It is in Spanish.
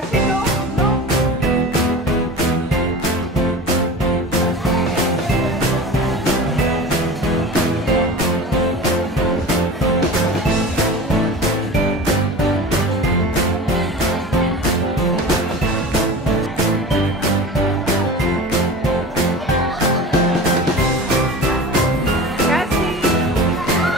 gracias.